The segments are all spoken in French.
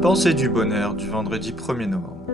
Pensée du bonheur du vendredi 1er novembre.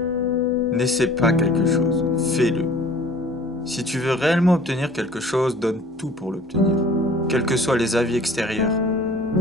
N'essaie pas quelque chose, fais-le. Si tu veux réellement obtenir quelque chose, donne tout pour l'obtenir. Quels que soient les avis extérieurs,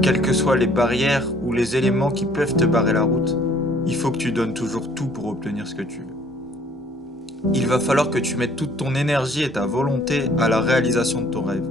quelles que soient les barrières ou les éléments qui peuvent te barrer la route, il faut que tu donnes toujours tout pour obtenir ce que tu veux. Il va falloir que tu mettes toute ton énergie et ta volonté à la réalisation de ton rêve.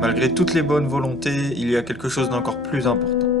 Malgré toutes les bonnes volontés, il y a quelque chose d'encore plus important.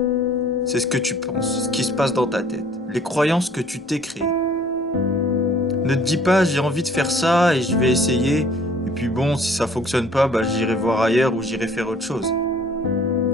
C'est ce que tu penses, ce qui se passe dans ta tête, les croyances que tu t'es créées. Ne te dis pas j'ai envie de faire ça et je vais essayer, et puis bon, si ça fonctionne pas, bah, j'irai voir ailleurs ou j'irai faire autre chose.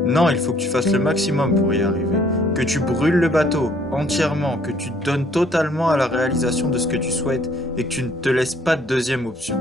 Non, il faut que tu fasses le maximum pour y arriver, que tu brûles le bateau entièrement, que tu donnes totalement à la réalisation de ce que tu souhaites et que tu ne te laisses pas de deuxième option.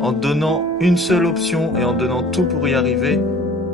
En donnant une seule option et en donnant tout pour y arriver,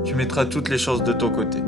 tu mettras toutes les chances de ton côté.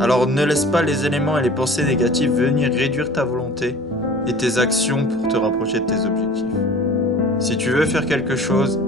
Alors ne laisse pas les éléments et les pensées négatives venir réduire ta volonté et tes actions pour te rapprocher de tes objectifs. Si tu veux faire quelque chose,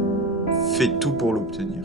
fais tout pour l'obtenir.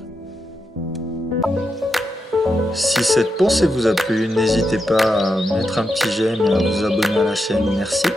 Si cette pensée vous a plu, n'hésitez pas à mettre un petit j'aime et à vous abonner à la chaîne. Merci.